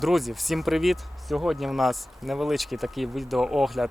Друзі, всім привіт! Сьогодні в нас невеличкий такий відеоогляд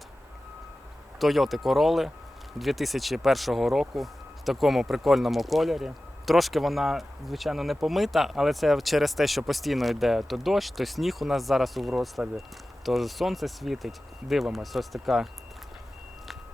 Toyota Corolla 2001 року в такому прикольному кольорі. Трошки вона, звичайно, не помита, але це через те, що постійно йде то дощ, то сніг у нас зараз у Вроцлаві, то сонце світить. Дивимось, ось така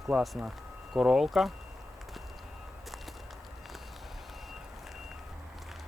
класна королка.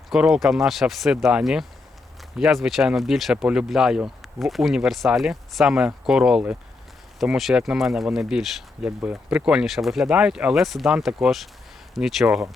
Королка наша в седані. Я, звичайно, більше полюбляю в універсалі саме короли, тому що, як на мене, вони більш якби, прикольніше виглядають, але седан також нічого.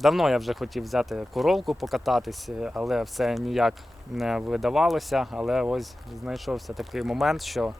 Давно я вже хотів взяти королку покататись, але все ніяк не видавалося. Але ось знайшовся такий момент, що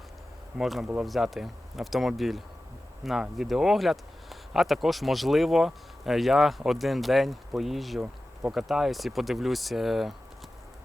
можна було взяти автомобіль на відеоогляд, а також, можливо, е, я один день поїжджу покатаюсь і подивлюсь, е,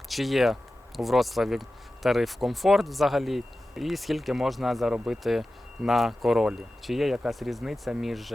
чи є у Вроцлаві тариф комфорт взагалі, і скільки можна заробити на королі. Чи є якась різниця між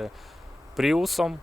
Пріусом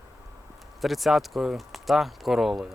30-кою та королою.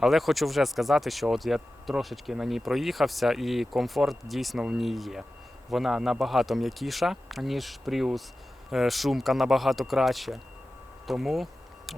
Але хочу вже сказати, що от я трошечки на ній проїхався і комфорт дійсно в ній є. Вона набагато м'якіша, ніж Prius, е, шумка набагато краще. Тому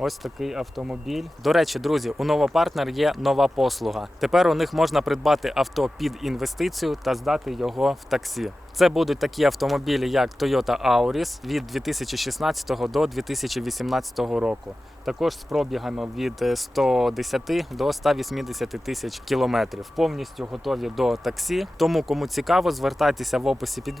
Ось такий автомобіль. До речі, друзі, у новопартнер є нова послуга. Тепер у них можна придбати авто під інвестицію та здати його в таксі. Це будуть такі автомобілі, як Toyota Auris від 2016 до 2018 року. Також з пробігами від 110 до 180 тисяч кілометрів. Повністю готові до таксі. Тому, кому цікаво, звертайтеся в описі під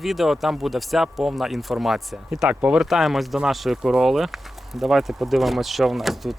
відео, там буде вся повна інформація. І так, повертаємось до нашої короли. Давайте подивимось, що в нас тут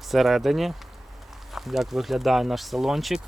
всередині. Як виглядає наш салончик.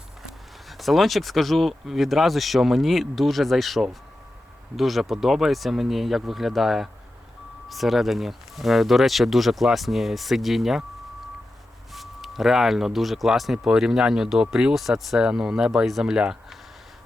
Салончик скажу відразу, що мені дуже зайшов. Дуже подобається мені, як виглядає всередині. Е, До речі, дуже класні сидіння. Реально дуже класні. По порівнянню до Пріуса це ну, небо і земля.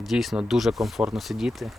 Дійсно дуже комфортно сидіти.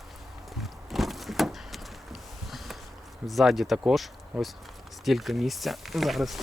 Ззаді також ось стільки місця. Зараз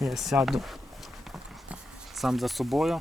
я сяду сам за собою.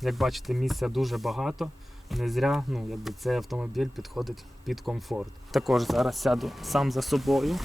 Як бачите, місця дуже багато. Не зря ну, якби цей автомобіль підходить під комфорт. Також зараз сяду сам за собою.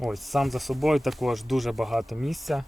Ось, сам за собою також дуже багато місця.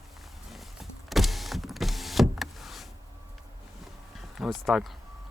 Ось так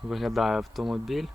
виглядає автомобіль.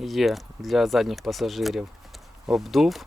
Є для задніх пасажирів обдув.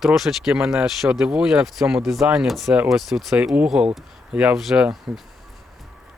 Трошечки мене що дивує в цьому дизайні, це ось у цей угол. Я вже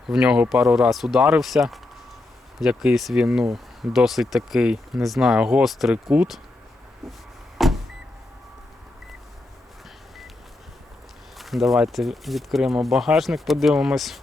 в нього пару раз ударився. Якийсь він ну, досить такий, не знаю, гострий кут. Давайте відкриємо багажник, подивимось.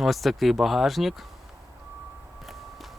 Ось такий багажник.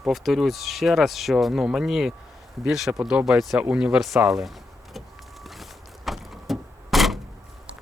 Повторюсь ще раз, що ну, мені більше подобаються універсали.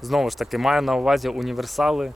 Знову ж таки, маю на увазі універсали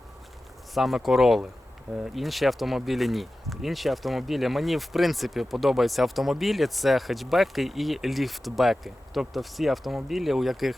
саме короли. Е, Інші автомобілі ні. Інші автомобілі мені в принципі подобаються автомобілі, це хетчбеки і ліфтбеки. Тобто всі автомобілі, у яких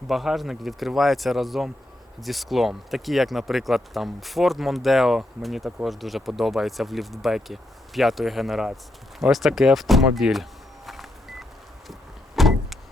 багажник відкривається разом зі склом. Такі, як, наприклад, там Ford Mondeo, мені також дуже подобається в ліфтбекі п'ятої генерації. Ось такий автомобіль.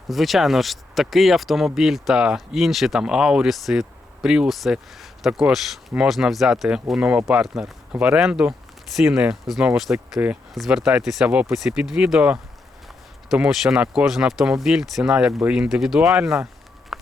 Звичайно ж, такий автомобіль та інші там Ауріси, Пріуси також можна взяти у новопартнер в оренду. Ціни знову ж таки звертайтеся в описі під відео, тому що на кожен автомобіль ціна якби індивідуальна.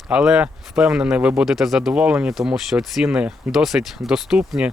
Але впевнений, ви будете задоволені, тому що ціни досить доступні.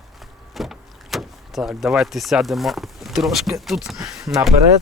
Так, давайте сядемо трошки тут наперед.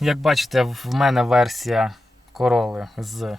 Як бачите, в мене версія короли з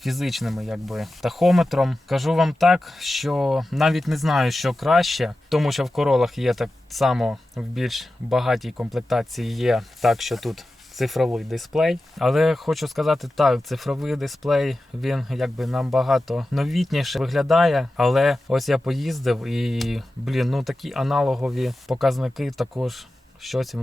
фізичними якби, тахометром. Кажу вам так, що навіть не знаю, що краще, тому що в королах є так само в більш багатій комплектації є так, що тут цифровий дисплей. Але хочу сказати так, цифровий дисплей він якби набагато новітніше виглядає. Але ось я поїздив і блін, ну такі аналогові показники також щось в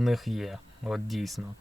них є. От дійсно.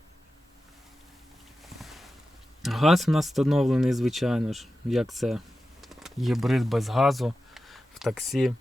Газ у нас встановлений, звичайно ж, як це гібрид без газу в таксі.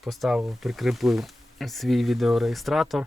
Поставив, прикріпив свій відеореєстратор.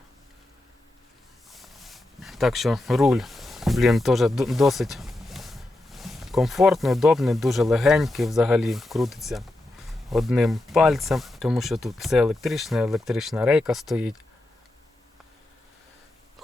Так що руль, блін, теж досить комфортний, удобний, дуже легенький, взагалі крутиться одним пальцем, тому що тут все електричне, електрична рейка стоїть.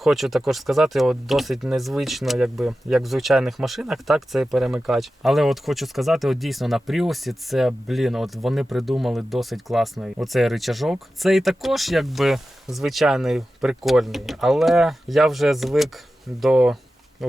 Хочу також сказати, от досить незвично, якби, як в звичайних машинах, так, цей перемикач. Але от хочу сказати, от дійсно на Пріусі це, блін, от вони придумали досить класний оцей рычажок. Цей також якби звичайний прикольний, але я вже звик до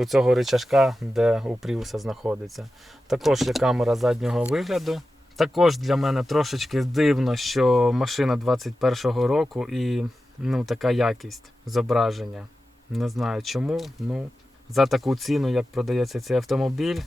цього рычажка, де у Пріуса знаходиться. Також є камера заднього вигляду. Також для мене трошечки дивно, що машина 21-го року і ну, така якість зображення. Не знаю чому. Ну, за таку ціну, як продається цей автомобіль,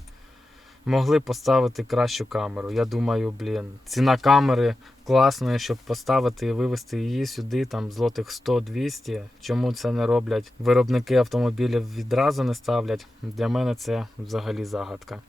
могли поставити кращу камеру. Я думаю, блін, ціна камери класної, щоб поставити і вивезти її сюди, там злотих 100-200. Чому це не роблять? Виробники автомобілів відразу не ставлять. Для мене це взагалі загадка.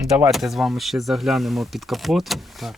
Давайте з вами ще заглянемо під капот. Так,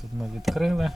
тут ми відкрили.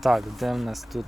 Так, де в нас тут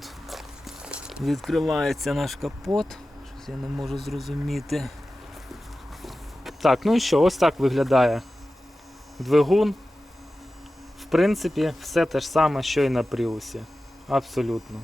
відкривається наш капот? Щось я не можу зрозуміти. Так, ну і що, ось так виглядає двигун. В принципі, все те ж саме, що і на Пріусі. Абсолютно.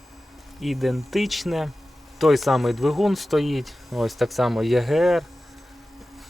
Ідентичне. Той самий двигун стоїть. Ось так само ЄГР.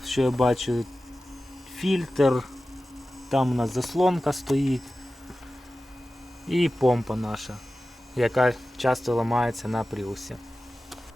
Що я бачу, фільтр. Там у нас заслонка стоїть. І помпа наша, яка часто ламається на пріусі.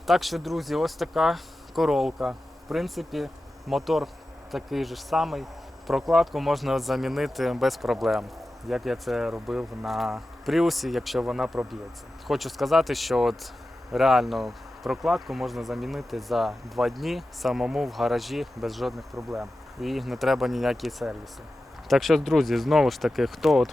Так що, друзі, ось така королка. В принципі, мотор такий же самий. Прокладку можна замінити без проблем, як я це робив на пріусі, якщо вона проб'ється. Хочу сказати, що от реально прокладку можна замінити за два дні самому в гаражі без жодних проблем. І не треба ніякі сервіси. Так що, друзі, знову ж таки, хто от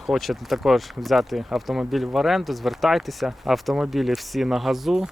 хоче також взяти автомобіль в оренду, звертайтеся. Автомобілі всі на газу,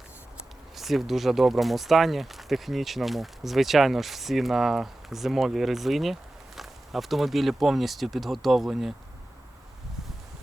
всі в дуже доброму стані технічному. Звичайно ж, всі на зимовій резині. Автомобілі повністю підготовлені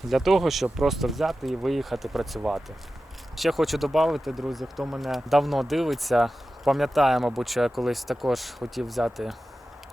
для того, щоб просто взяти і виїхати працювати. Ще хочу додати, друзі, хто мене давно дивиться, пам'ятає, мабуть, що я колись також хотів взяти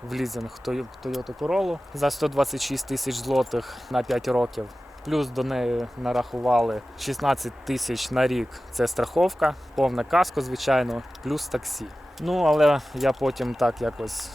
в лізинг Toyota Corolla за 126 тисяч злотих на 5 років. Плюс до неї нарахували 16 тисяч на рік. Це страховка, повне каско, звичайно, плюс таксі. Ну, але я потім так якось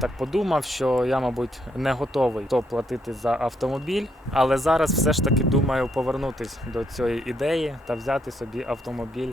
так подумав, що я, мабуть, не готовий то платити за автомобіль. Але зараз все ж таки думаю повернутися до цієї ідеї та взяти собі автомобіль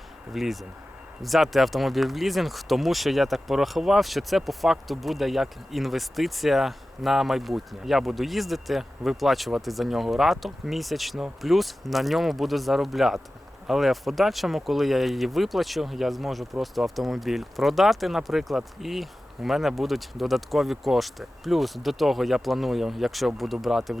в лізинг взяти автомобіль в лізинг, тому що я так порахував, що це по факту буде як інвестиція на майбутнє. Я буду їздити, виплачувати за нього рату місячно, плюс на ньому буду заробляти. Але в подальшому, коли я її виплачу, я зможу просто автомобіль продати, наприклад, і у мене будуть додаткові кошти. Плюс до того я планую, якщо буду брати в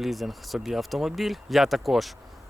лізинг собі автомобіль, я також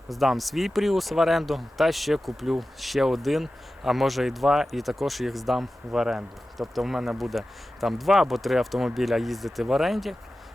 здам свій Prius в оренду та ще куплю ще один, а може і два, і також їх здам в оренду. Тобто в мене буде там два або три автомобіля їздити в оренді,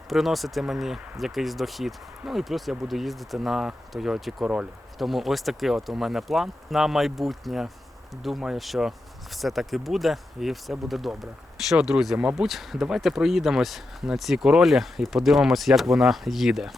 приносити мені якийсь дохід. Ну і плюс я буду їздити на Toyota Corolla. Тому ось такий от у мене план на майбутнє. Думаю, що все таки буде і все буде добре. Що, друзі, мабуть, давайте проїдемось на цій королі і подивимось, як вона їде.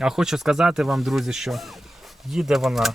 А хочу сказати вам, друзі, що їде вона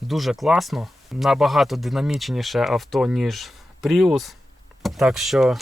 дуже класно, набагато динамічніше авто, ніж Prius. Так що,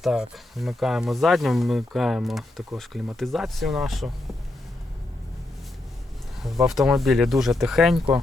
так, вмикаємо задню, вмикаємо також кліматизацію нашу. В автомобілі дуже тихенько.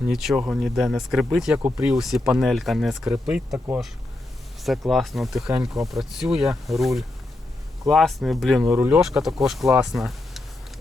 Нічого ніде не скрипить, як у Пріусі, панелька не скрипить також. Все класно, тихенько працює, руль класний, блін, рульошка також класна.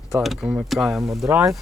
Так, вмикаємо драйв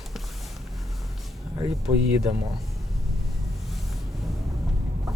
і поїдемо.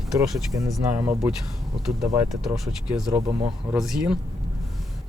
Трошечки не знаю, мабуть, отут давайте трошечки зробимо розгін.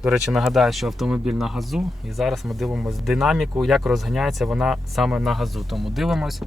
До речі, нагадаю, що автомобіль на газу, і зараз ми дивимося динаміку, як розганяється вона саме на газу. Тому дивимось.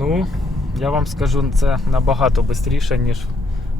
Ну, я вам скажу, це набагато швидше, ніж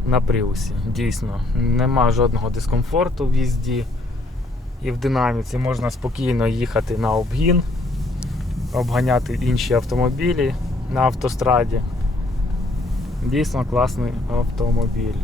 на Пріусі. Дійсно, нема жодного дискомфорту в їзді. І в динаміці можна спокійно їхати на обгін, обганяти інші автомобілі на автостраді. Дійсно класний автомобіль.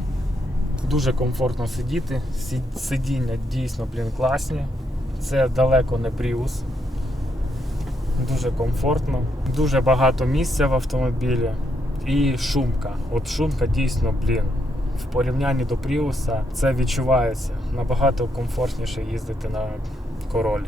Дуже комфортно сидіти, сидіння дійсно блін, класні. Це далеко не Prius. Дуже комфортно, дуже багато місця в автомобілі і шумка. От шумка дійсно, блін, в порівнянні до Пріуса це відчувається. Набагато комфортніше їздити на королі.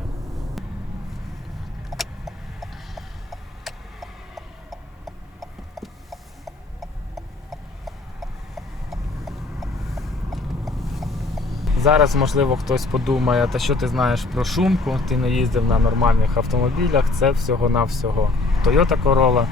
Зараз, можливо, хтось подумає, та що ти знаєш про шумку, ти не їздив на нормальних автомобілях, це всього-навсього Toyota Corolla.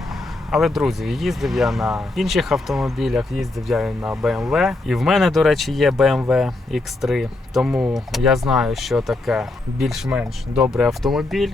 Але, друзі, їздив я на інших автомобілях, їздив я і на BMW. І в мене, до речі, є BMW X3. Тому я знаю, що таке більш-менш добрий автомобіль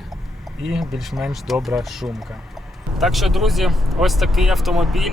і більш-менш добра шумка. Так що, друзі, ось такий автомобіль.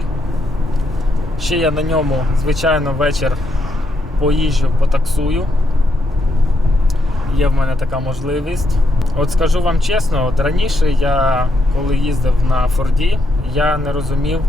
Ще я на ньому, звичайно, вечір поїжджу, потаксую. Є в мене така можливість. От скажу вам чесно, от раніше я, коли їздив на Форді, я не розумів,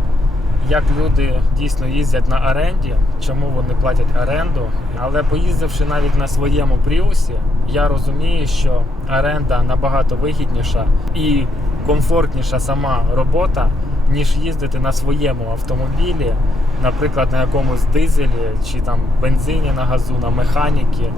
як люди дійсно їздять на оренді, чому вони платять оренду. Але поїздивши навіть на своєму пріусі, я розумію, що оренда набагато вигідніша і комфортніша сама робота, ніж їздити на своєму автомобілі, наприклад, на якомусь дизелі чи там бензині на газу, на механіки.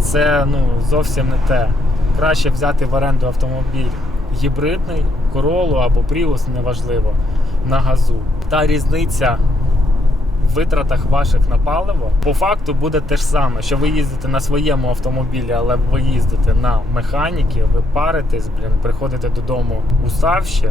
Це ну, зовсім не те. Краще взяти в оренду автомобіль гібридний, Королу або Prius, неважливо, на газу. Та різниця витратах ваших на паливо по факту буде те ж саме, що ви їздите на своєму автомобілі, але ви їздите на механіки, ви паритесь, блін, приходите додому уставші.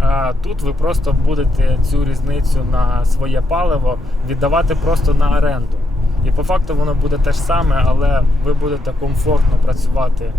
А тут ви просто будете цю різницю на своє паливо віддавати просто на оренду. І по факту воно буде те ж саме, але ви будете комфортно працювати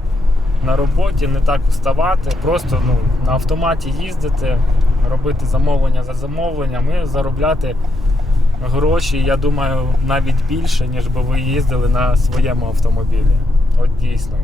на роботі, не так вставати, просто ну, на автоматі їздити, робити замовлення за замовленням і заробляти гроші, я думаю, навіть більше, ніж би ви їздили на своєму автомобілі. От дійсно.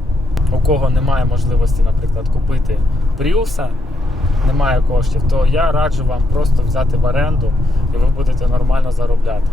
У кого немає можливості, наприклад, купити Пріуса, немає коштів, то я раджу вам просто взяти в оренду і ви будете нормально заробляти.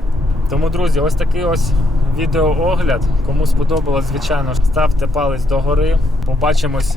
Тому, друзі, ось такий ось відеоогляд. Кому сподобалось, звичайно, ставте палець догори. Побачимось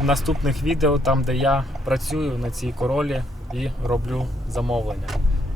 в наступних відео, там де я працюю на цій королі і роблю замовлення.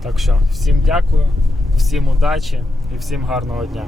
Так що всім дякую, всім удачі і всім гарного дня.